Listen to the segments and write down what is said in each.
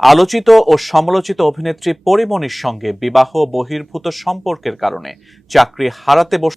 আলোচিত ও সমালোচিত অভিনেত্রী পরিমণির সঙ্গে বিবাহ বহির্ভূত সম্পর্কের কারণে চাকরি হারাতে বস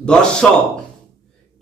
দর্শক,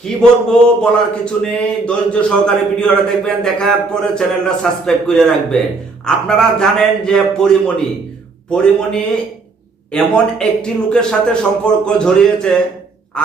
কি বলব বলার কিছু নেই। ধৈর্য সহকারে ভিডিওটা দেখবেন, দেখার পরে চ্যানেলটা সাবস্ক্রাইব করে রাখবেন। আপনারা জানেন যে পরিমণি পরিমণি এমন একটি লোকের সাথে সম্পর্ক জড়িয়েছে,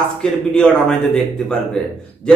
আজকের ভিডিওটা আমাদের দেখতে পারবে। যে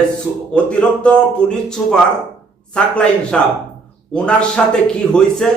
অতিরিক্ত পুলিশ সুপার সাকলাইন সাহ ওনার সাথে কি হয়েছে?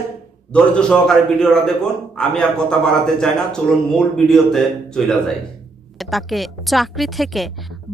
ধৈর্য সহকারে ভিডিওটা দেখুন। আমি আর কথা বাড়াতে চাই না। চলুন মূল ভিডিওতে চলে যাই। তাকে চাকরি থেকে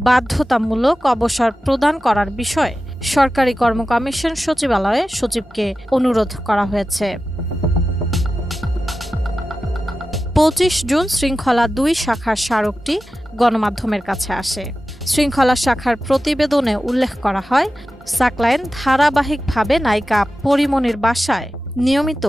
বাধ্যতামূলক অবসর প্রদান করার বিষয়ে সরকারি কর্ম কমিশন সচিবালয়ে সচিবকে অনুরোধ করা হয়েছে। পঁচিশ জুন শৃঙ্খলা দুই শাখার স্মারকটি গণমাধ্যমের কাছে আসে। শৃঙ্খলা শাখার প্রতিবেদনে উল্লেখ করা হয়, সাকলাইন ধারাবাহিকভাবে নায়িকা পরিমণির বাসায় নিয়মিত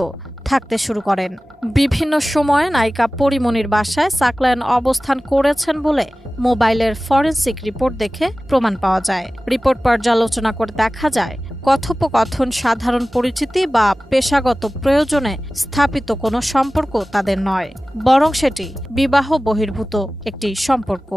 থাকতে শুরু করেন। বিভিন্ন সময়ে নায়িকা পরিমণির বাসায় সাকলায়ন অবস্থান করেছেন বলে মোবাইলের ফরেন্সিক রিপোর্ট দেখে প্রমাণ পাওয়া যায়। রিপোর্ট পর্যালোচনা করে দেখা যায়, কথোপকথন, সাধারণ পরিচিতি বা পেশাগত প্রয়োজনে স্থাপিত কোনো সম্পর্ক তাদের নয়, বরং সেটি বিবাহ বহির্ভূত একটি সম্পর্ক।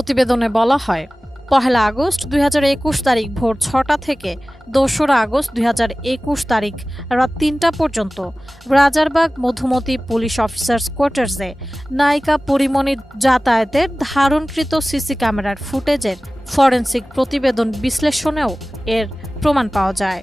প্রতিবেদনে বলা হয়, পহেলা আগস্ট দুই হাজার একুশ তারিখ ভোর ছটা থেকে দোসরা আগস্ট দুই হাজার একুশ তারিখ রাত তিনটা পর্যন্ত রাজারবাগ মধুমতি পুলিশ অফিসার্স কোয়ার্টার্সে নায়িকা পরিমণির যাতায়াতের ধারণকৃত সিসি ক্যামেরার ফুটেজের ফরেন্সিক প্রতিবেদন বিশ্লেষণেও এর প্রমাণ পাওয়া যায়।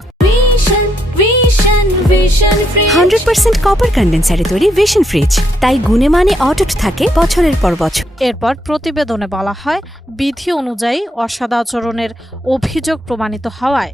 হান্ড্রেড পার্সেন্ট কপার কন্ডেন্সারে তৈরি ভিশন ফ্রিজ তাই গুণে মানে অটুট থাকে বছরের পর বছর। এরপর প্রতিবেদনে বলা হয় বিধি অনুযায়ী অসদাচরণের অভিযোগ প্রমাণিত হওয়ায়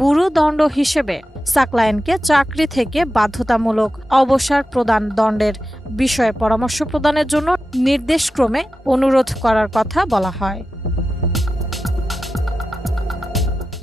গুরুদণ্ড হিসেবে সাকলায়েনকে চাকরি থেকে বাধ্যতামূলক অবসর প্রদান দণ্ডের বিষয়ে পরামর্শ প্রদানের জন্য নির্দেশক্রমে অনুরোধ করার কথা বলা হয়।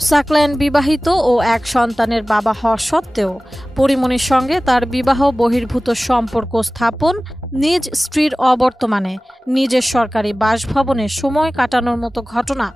সাকলায়ন বিবাহিত ও এক সন্তানের বাবা হওয়া সত্ত্বেও পরিমণির সঙ্গে তার বিবাহ বহির্ভূত সম্পর্ক স্থাপন নিজ স্ত্রীর অবর্তমানে নিজের সরকারি বাসভবনে সময় কাটানোর মতো ঘটনা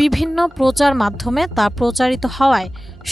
বিভিন্ন প্রচার মাধ্যমে তা প্রচারিত হওয়ায়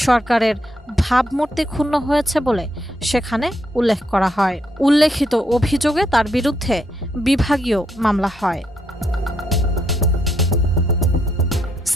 সরকারের ভাবমূর্তি ক্ষুণ্ণ হয়েছে বলে সেখানে উল্লেখ করা হয়। উল্লেখিত অভিযোগে তার বিরুদ্ধে বিভাগীয় মামলা হয়।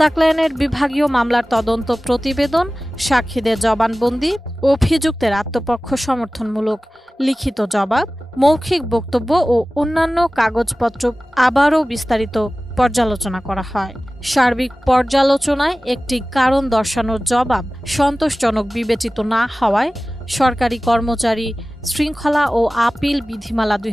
সাকলায়নের বিভাগীয় মামলার তদন্ত প্রতিবেদন, সাক্ষীদের জবানবন্দি, অভিযুক্তের আত্মপক্ষ সমর্থনমূলক লিখিত জবাব, মৌখিক বক্তব্য ও অন্যান্য কাগজপত্র আবারও বিস্তারিত পর্যালোচনা করা হয়। সার্বিক পর্যালোচনায় একটি কারণ দর্শানোর জবাব সন্তোষজনক বিবেচিত না হওয়ায় সরকারি কর্মচারী শৃঙ্খলা ও আপিল বিধিমালা দুই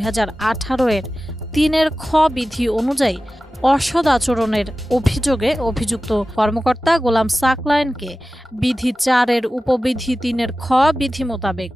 হাজার আঠারো এর তিনের খ বিধি অনুযায়ী অসদ আচরণের অভিযোগে অভিযুক্ত কর্মকর্তা গোলাম সাকলায়নকে বিধি চারের উপবিধি তিনের খ বিধি মোতাবেক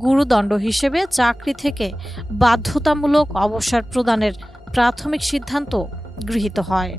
গুরুদণ্ড হিসেবে চাকরি থেকে বাধ্যতামূলক অবসর প্রদানের প্রাথমিক সিদ্ধান্ত গৃহীত হয়।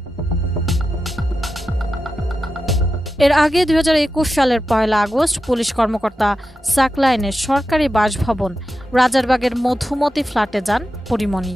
এর আগে দুই হাজার একুশ সালের পয়লা আগস্ট পুলিশ কর্মকর্তা সাকলাইনের সরকারি বাসভবন রাজারবাগের মধুমতি ফ্ল্যাটে যান পরিমণি।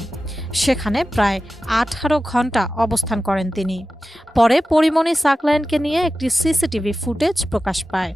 সেখানে প্রায় আঠারো ঘণ্টা অবস্থান করেন তিনি। পরে পরিমণি সাকলাইনকে নিয়ে একটি সিসিটিভি ফুটেজ প্রকাশ পায়।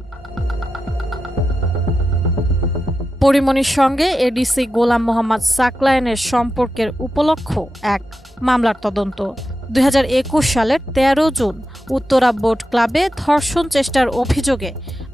পরিমণির সঙ্গে এডিসি গোলাম মোহাম্মদ সাকলায়নের সম্পর্কের উপলক্ষ এক মামলার তদন্ত। দুই হাজার একুশ সালের তেরো জুন উত্তরা বোট ক্লাবে ধর্ষণ চেষ্টার অভিযোগে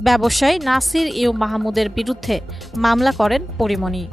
ব্যবসায়ী নাসির ইউ মাহমুদের বিরুদ্ধে মামলা করেন পরিমণি।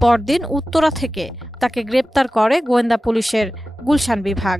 পরদিন উত্তরা থেকে তাকে গ্রেপ্তার করে গোয়েন্দা পুলিশের গুলশান বিভাগ।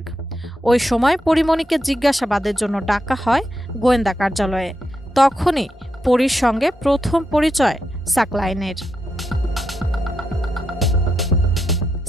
ওই সময় পরিমণিকে জিজ্ঞাসাবাদের জন্য ডাকা হয় গোয়েন্দা কার্যালয়ে। তখনই পরীর সঙ্গে প্রথম পরিচয় সাকলাইনের।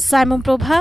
সাইমন প্রভা